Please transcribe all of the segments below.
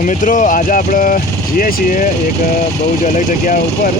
તો મિત્રો, આજે આપણે જઈએ છીએ એક બહુ જ અલગ જગ્યા ઉપર.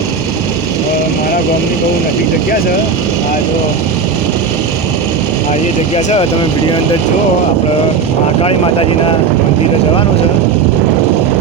મારા ગામની બહુ નજીક જગ્યા છે. આ જો, આ એ જગ્યા છે. તમે વીડિયો અંદર જુઓ, આપણે મહાકાળી માતાજીના મંદિરે જવાનું છે.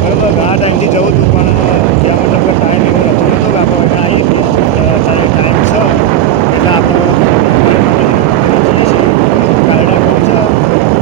બરાબર, ઘણા ટાઈમથી જવું હતું, પણ ત્યાં મતલબ ટાઈમ એવો નહોતો. આપણે ત્યાં આવીએ છીએ અત્યારે ટાઈમ છે એટલે આપણે જઈએ છીએ. કાયડા ગામ છે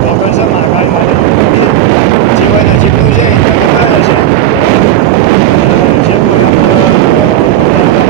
તો પણ છે મહાકાળી માતાજીનું મંદિર જે હોય નજીકનું છે ત્યાં બતાવે છે જે કોઈ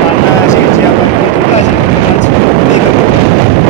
માનના છે જે આપણે જોયા છે નહીં ખબર.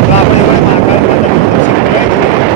તો આપણે એવા મહાકાળી માતાજીનું દર્શન કરાવી દઈએ.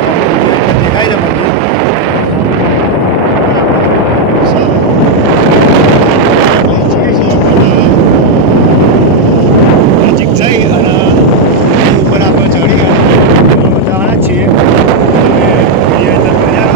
દેખાય છે મંદિર નજીક જઈ અને એની ઉપર આપણે ચડી ગયા જવાના જ છીએ અને એ અંદર મજા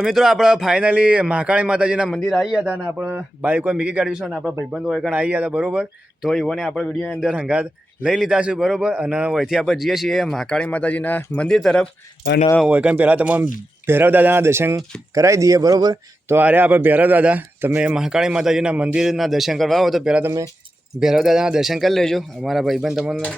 તો મિત્રો, આપણે ફાઇનલી મહાકાળી માતાજીના મંદિર આવી ગયા હતા અને આપણે બાઈકો મીકી કાઢીશું અને આપણા ભાઈબંધો હોય કણ આવી ગયા હતા, બરોબર? તો એઓને આપણે વિડીયોની અંદર હંગાત લઈ લીધા છે, બરોબર? અને અહીંથી આપણે જઈએ છીએ મહાકાળી માતાજીના મંદિર તરફ. અને ઓયકન પહેલાં તમામ ભૈરવ દાદાના દર્શન કરાવી દઈએ, બરોબર? તો આરે આપણે ભૈરવ દાદા, તમે મહાકાળી માતાજીના મંદિરના દર્શન કરવા આવો, તો પહેલાં તમે ભૈરવ દાદાના દર્શન કરી લેજો. અમારા ભાઈબંધ તમને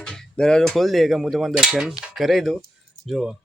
દરવાજો ખોલી દે કે હું તમને દર્શન કરાવી દઉં. જુઓ.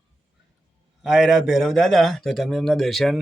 આ એરા ભૈરવ દાદા, તો તમે એમના દર્શન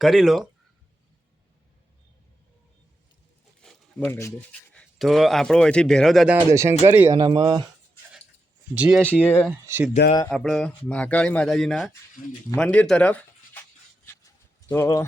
કરી લો. બંધ કરી દે. તો આપણો અહીંથી ભૈરવ દાદાના દર્શન કરી અને આમાં જઈએ છીએ સીધા આપણે મહાકાળી માતાજીના મંદિર તરફ. તો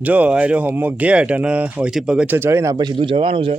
જો, આ રહ્યો હોમો ગેટ અને અહીંથી પગથિયો ચડીને આપણે સીધું જવાનું છે.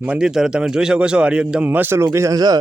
મંદિર તરફ તમે જોઈ શકો છો, આ એકદમ મસ્ત લોકેશન છે.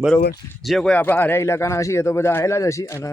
બરોબર? જે કોઈ આપણા આર્યા ઇલાકાના હશે એ તો બધા આવેલા જ હશે અને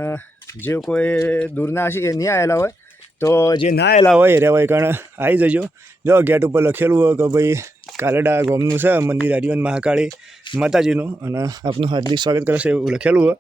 જે કોઈ દૂરના હશે એ નહીં આવેલા હોય, તો જે ના આવેલા હોય એ રહેવાય કારણ આવી જજો. જો ગેટ ઉપર લખેલું હોય કે ભાઈ કાલેડા ગોમનું છે, મંદિર હરિવન મહાકાળી માતાજીનું અને આપનું હાર્દિક સ્વાગત કરશે એવું લખેલું હોય.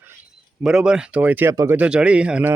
બરાબર? તો અહીંથી આ પગથો ચડી અને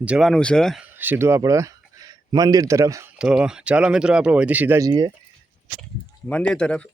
જવાનું છે સીધું આપણે મંદિર તરફ. તો ચાલો મિત્રો, આપણે અહીંથી સીધા જઈએ. મંદિર તરફ.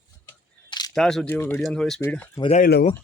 ત્યાં સુધી હું વિડીયોની થોડી સ્પીડ વધારી લઉં.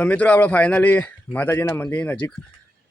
તો મિત્રો આપણે ફાઇનલી માતાજીના મંદિરની નજીક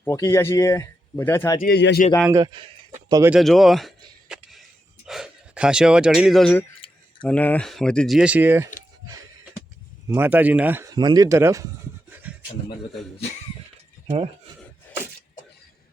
પહોંચી ગયા છીએ. બધા સાચી ગયા છીએ કારણ કે પગથિયા જુઓ ખાસો હવે ચડી લીધો છે. અને વધી જઈએ છીએ માતાજીના મંદિર તરફ. હા?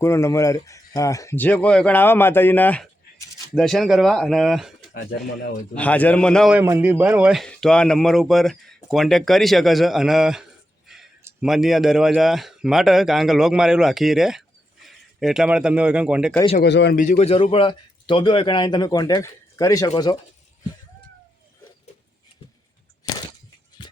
કોનો નંબર આવે હા જે કોઈ પણ આવે માતાજીના દર્શન કરવા અને હાજરમાં ન હોય મંદિર બંધ હોય તો આ નંબર ઉપર કોન્ટેક કરી શકે છે. અને મંદિરના દરવાજા માટે કારણ કે લોક મારેલું આખી રે. એટલા માટે તમે હોય કોન્ટેક કરી શકો છો. અને બીજી કોઈ જરૂર પડે તો બી હોય આવીને તમે કોન્ટેક કરી શકો છો.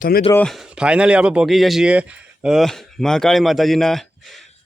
તો મિત્રો ફાઇનલી આપણે પહોંચી જઈએ છીએ મહાકાળી માતાજીના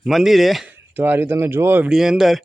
મંદિરે. તો આ રીતે તમે જુઓ વીડિયો અંદર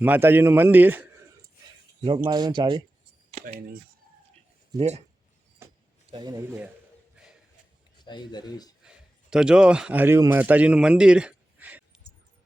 માતાજીનું મંદિર. લોક મારેલું ચાવી. લે. તો જો હર્યું માતાજીનું મંદિર.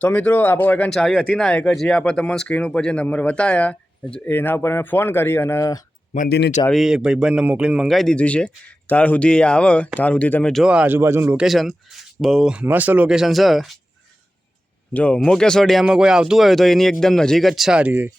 તો મિત્રો આપણો એકન ચાવી હતી ના એક, જે આપણે તમને સ્ક્રીન ઉપર જે નંબર બતાવ્યા એના ઉપર મેં ફોન કરી અને મંદિરની ચાવી એક ભાઈબંધને મોકલીને મંગાવી દીધી છે. ત્યાર સુધી એ આવે, ત્યાર સુધી તમે જો આજુબાજુનું લોકેશન બહુ મસ્ત લોકેશન છે. જો, મોકેશ્વર ડેમમાં કોઈ આવતું હોય તો એની એકદમ નજીક જ છે આ રહ્યું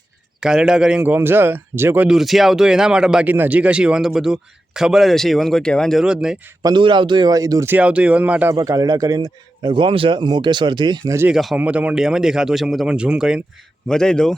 કાલેડા કરીને ગોમ છે. જે કોઈ દૂરથી આવતું એના માટે બાકી નજીક હશે ઇવન તો બધું ખબર જ હશે ઇવન કોઈ કહેવાની જરૂર જ નહીં. પણ દૂર આવતું એવા દૂરથી આવતું ઇવન માટે આપણે કાલેડા કરીને ગોમ છે, મુકેશ્વરથી નજીક. હમો તમને ડેમ દેખાતો છે હું તમને ઝૂમ કરીને બતાવી દઉં.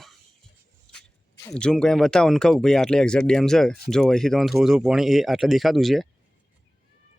ઝૂમ કરીને બતાવો ને કહું ભાઈ આટલે એક્ઝેક્ટ ડેમ છે. જો અહીંથી તમને થોડું થોડું પાણી એ આટલે દેખાતું છે.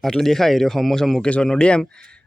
આટલે દેખાય રહ્યો હમોસમ મોકેશ્વરનો ડેમ.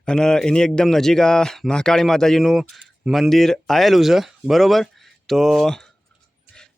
અને એની એકદમ નજીક આ મહાકાળી માતાજીનું મંદિર આવેલું છે, બરાબર? તો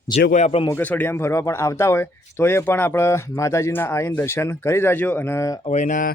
જે કોઈ આપણે મોકેશ્વર ડેમ ફરવા પણ આવતા હોય, તો એ પણ આપણે માતાજીના આવીને દર્શન કરી જજો અને અહીંના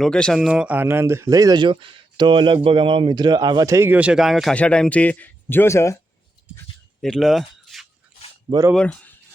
લોકેશનનો આનંદ લઈ જજો તો લગભગ અમારો મિત્ર આવા થઈ ગયો છે, કારણ કે ખાસા ટાઈમથી જો છે. એટલે બરાબર.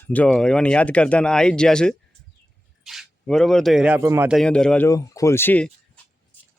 જો, એવાને યાદ કરતા આવી જ જશે બરાબર, તો એ આપણે માતાજીનો દરવાજો ખોલશી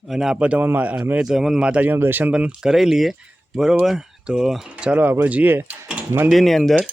અને આપણે તમને અમે તમને માતાજીનું દર્શન પણ કરાવી લઈએ. બરાબર? તો ચાલો આપણે જઈએ. મંદિરની અંદર.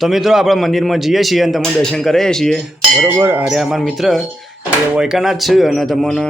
તો મિત્રો આપણે મંદિરમાં જઈએ છીએ અને તમને દર્શન કરીએ છીએ. બરાબર? અરે અમારા મિત્ર એ વૈકાના જ છે અને તમને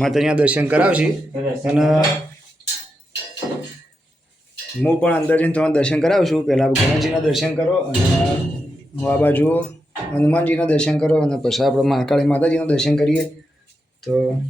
માતાજીના દર્શન કરાવશે. અને હું પણ અંદર જઈને તમને દર્શન કરાવશું પહેલાં ગણેશજીના દર્શન કરો અને આ બાજુ હનુમાનજીના દર્શન કરો અને પછી આપણે મહાકાળી માતાજીના દર્શન કરીએ. તો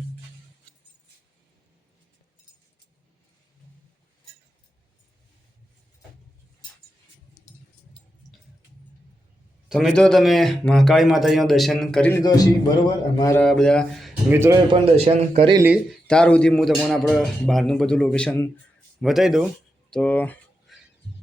તો મિત્રો, તમે મહાકાળી માતાજીનું દર્શન કરી લીધો છે બરાબર? અમારા બધા મિત્રોએ પણ દર્શન કરી લી. ત્યાર સુધી હું તમને આપણે બહારનું બધું લોકેશન બતાવી દઉં. તો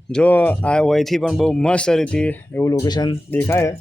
જો આ વયથી પણ બહુ મસ્ત રીતે એવું લોકેશન દેખાય.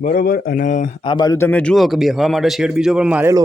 બરાબર? અને આ બાજુ તમે જુઓ કે બેસવા માટે શેડ બીજો પણ મારેલો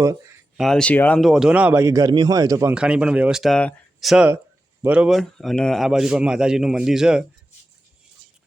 હાલ શિયાળામાં તો વધો ના બાકી ગરમી હોય તો પંખાની પણ વ્યવસ્થા છે બરાબર? અને આ બાજુ પણ માતાજીનું મંદિર છે.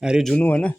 અરે જૂનું હોય ને?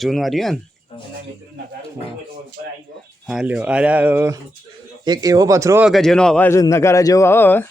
જૂનું આ રહ્યું ને? હા. લ્યો. અરે એક એવો પથ્થરો કે જેનો અવાજ નગારા જેવો આવે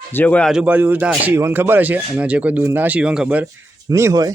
જે કોઈ આજુબાજુના શિવન ખબર હશે અને જે કોઈ દૂરના શિવન ખબર નહીં હોય.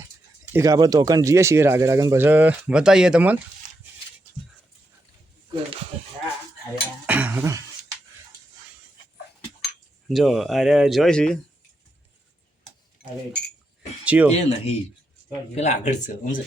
એક આપણે તોકન જઈએ છીએ, રાગે આગળ પછી બતાવીએ તમને. જો અરે જોઈશ ચિયો. એ નહીં. પેલા આગળ છે સમજે?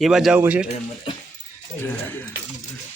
એ બાજુ જવું પછી?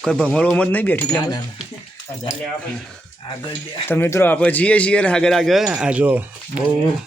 કોઈ ભમરો ઉમર નહીં બેઠી કે ના, ના, ના. આગળ તો મિત્રો આપણે જઈએ છીએ ને આગળ આગળ. આ જો બહુ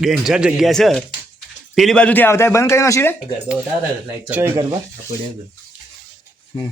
ડેન્જર જગ્યા છે. પેલી બાજુથી આવતા બંધ કરી નાખી રે. ગરબા ઉતારે. ગરબા. આપણે હમ.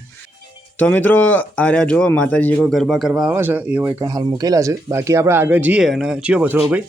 તો મિત્રો, આ રહ્યા જો માતાજી કોઈ ગરબા કરવા આવે છે, એવો એક હાલ મૂકેલા છે. બાકી આપણે આગળ જઈએ અને ચિયો પથરો ભાઈ.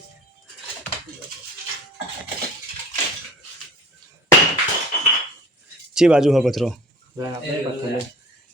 ચી બાજુ હો પથરો?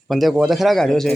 પણ તે કહો તો ખરા કાઢ્યો છે?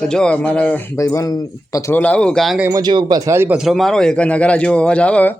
તો જો, અમારા ભાઈબંધ પથરો લાવું, કારણ કે એમાં જેવું પથરાથી પથરો મારો, એક નગારા જેવો અવાજ આવે.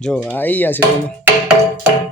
જો આવી ગયા છે.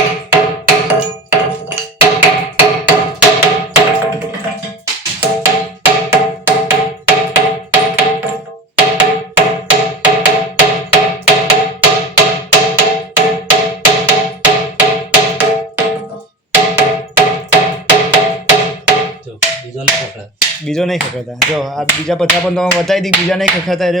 બીજો નહીં ખખડતા. જો આ બીજા પથરા પણ તમે બતાવી દી બીજા નહીં ખખડતા એ જ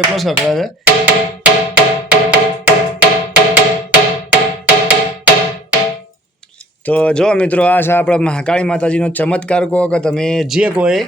છે. તો જો મિત્રો આ છે આપણા મહાકાળી માતાજીનો ચમત્કાર કહો કે તમે જે કહો એ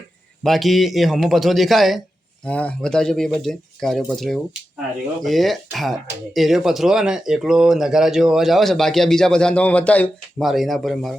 બાકી એ હમો પથરો દેખાય. હા બતાવજો ભાઈ બધે કાર્યો પથરો. એવું એ હા એરિયો પથરો હોય ને એકલો નગારા જેવો અવાજ આવે છે. બાકી આ બીજા બધાને તમે બતાવ્યું. મારે એના પર મારો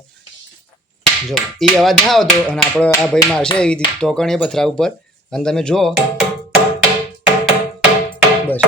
જો, એ અવાજ ના આવતો અને આપણો આ ભાઈ મારશે એ ટોકણ એ પથરા ઉપર. અને તમે જુઓ. બસ.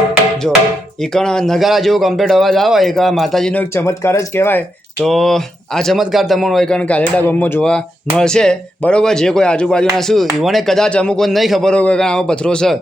જો, એ કણ નગારા જેવો કમ્પ્લીટ અવાજ આવે, એક આ માતાજીનો એક ચમત્કાર જ કહેવાય. તો આ ચમત્કાર તમને એક કાલેડા ગામમાં જોવા મળશે. બરોબર, જે કોઈ આજુબાજુના શું યુવાને કદાચ અમુક નહીં ખબર હોય કે આવો પથરો છે.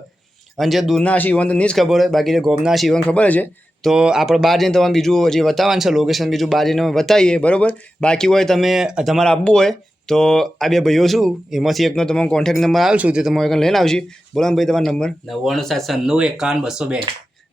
અને જે દૂરના હશે ઈવન તો નહીં જ ખબર હોય, બાકી જે ગોમના હશે ઈવન ખબર છે. તો આપણે બહાર જઈને તમને બીજું જે બતાવવાનું છે લોકેશન બીજું બહાર જઈને બતાવીએ બરોબર? બાકી હોય તમે તમારે આપવું હોય તો આ બે ભાઈઓ શું? એમાંથી એકનો તમારો કોન્ટેક્ટ નંબર આવશું તે તમારે એકને લઈને આવશે. બોલો ભાઈ તમારો નંબર નવ્વાણું સાત સન્નું એકાવન બસો બે.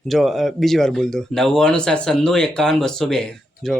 જો બીજી વાર બોલતો. નવ્વાણું સાત સન્નું એકાવન બસો બે. જો.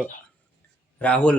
રાહુલ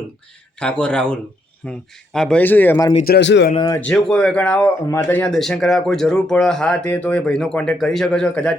ઠાકોર રાહુલ. હા આ ભાઈ શું છે? અમારા મિત્ર શું અને જે કોઈ વેકણ આવો માતાજીના દર્શન કરવા કોઈ જરૂર પડે હા તે તો એ ભાઈનો કોન્ટેક્ટ કરી શકો છો. કદાચ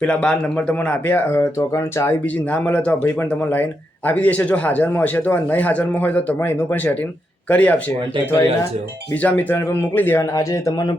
પેલા બાર નંબર તમને આપ્યા તો કારણ ચાવી બીજી ના મળે તો ભાઈ પણ તમને લાઈન આપી દેશે. જો હાજરમાં હશે તો નહીં હાજરમાં હોય તો તમે એનું પણ સેટિંગ કરી આપશે. અથવા એના બીજા મિત્રને પણ મોકલી દેવાના. આજે તમને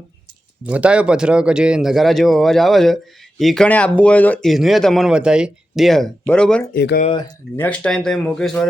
વતાયો પથ્થર કે જે નગારા જેવો અવાજ આવે છે એ કણે આપવું હોય તો એનું એ તમને વતાવી દે. બરોબર? એક નેક્સ્ટ ટાઈમ તમે મુકેશ્વર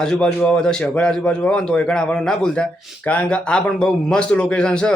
આજુબાજુ આવો તો શહેર આજુબાજુ આવો ને તો એકણ આવવાનું ના ભૂલતા. કારણ કે આ પણ બહુ મસ્ત લોકેશન છે.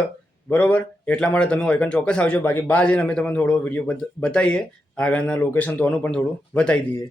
બરોબર? એટલા માટે તમે એકણ ચોક્કસ આવજો. બાકી બહાર જઈને અમે તમને થોડો વીડિયો બતાવીએ. આગળના લોકેશન તોનું પણ થોડું બતાવી દઈએ.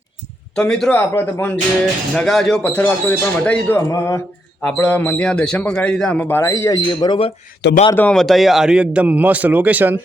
તો મિત્રો, આપણે તમને જે નગા જેવો પથ્થર વાગતો તે પણ બતાવી દીધો. અમે આપણા મંદિરના દર્શન પણ કરાવી દીધા. અમે બહાર આવી જાય છીએ, બરોબર? તો બહાર તમે બતાવીએ. આર્યું એકદમ મસ્ત લોકેશન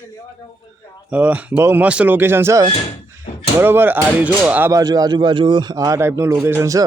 બહુ મસ્ત લોકેશન છે. બરોબર? આર્યું જો, આ બાજુ, આજુબાજુ આ ટાઈપનું લોકેશન છે.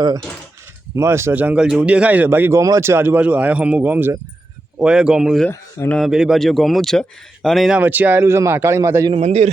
મસ્ત જંગલ જેવું દેખાય છે. બાકી ગોમડો જ છે આજુબાજુ. આ હમું ગોમ છે. ઓએ ગોમડું છે. અને પેલી બાજુ ગોમડું જ છે. અને એના વચ્ચે આવેલું છે મહાકાળી માતાજીનું મંદિર.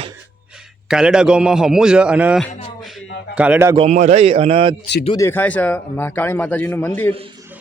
કાલેડા ગામમાં હમું છે અને કાલેડા ગામમાં રહી અને સીધું દેખાય છે મહાકાળી માતાજીનું મંદિર.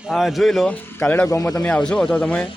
આ જોઈ લો, કાલેડા ગામમાં તમે આવશો તો તમે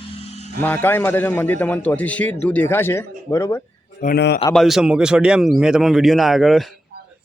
મહાકાળી માતાજીનું મંદિર તમને તોથી સીધું દેખાશે. બરાબર? અને આ બાજુ છે મોગેશ્વર ડેમ. મેં તમને વિડીયોના આગળ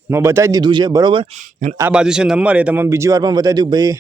મેં બતાવી દીધું છે. બરાબર? અને આ બાજુ છે નંબર એ. તમને બીજી વાર પણ બતાવી દીધું ભાઈ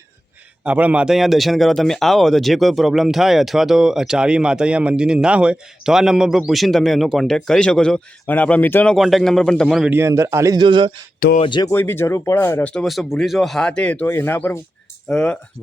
આપણા માતા અહીંયા દર્શન કરવા તમે આવો તો જે કોઈ પ્રોબ્લેમ થાય અથવા તો ચાવી માતા મંદિરની ના હોય તો આ નંબર પર પૂછીને તમે એનો કોન્ટેક્ટ કરી શકો છો. અને આપણા મિત્રનો કોન્ટેક્ટ નંબર પણ તમારા વીડિયો અંદર આલી દીધો છે. તો જે કોઈ બી જરૂર પડે, રસ્તો બસ્તો ભૂલી જાઓ, હા તે, તો એના પર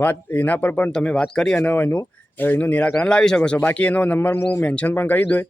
વાત, એના પર પણ તમે વાત કરી અને એનું એનું નિરાકરણ લાવી શકો છો. બાકી એનો નંબર હું મેન્શન પણ કરી દઉં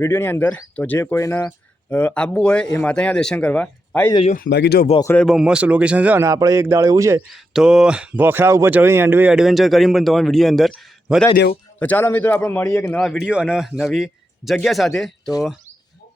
વિડીયોની અંદર. તો જે કોઈને આવવું હોય એ માતા અહીંયા દર્શન કરવા આવી જજો. બાકી જો ભોખરો એ બહુ મસ્ત લોકેશન છે અને આપણે એક દાડો એવું છે, તો ભોખરા ઉપર ચડી એન્ડવે એડવેન્ચર કરીને પણ તમારે વીડિયો અંદર વધારી દેવું. તો ચાલો મિત્રો, આપણે મળીએ એક નવા વીડિયો અને નવી જગ્યા સાથે. તો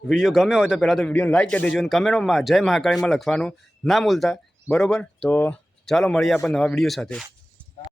વીડિયો ગમ્યો હોય તો પહેલાં તો વિડીયોને લાઇક કરી દેજો અને કમેન્ટમાં જય મહાકાળીમાં લખવાનું ના ભૂલતા. બરાબર? તો ચાલો મળીએ આપણે નવા વીડિયો સાથે.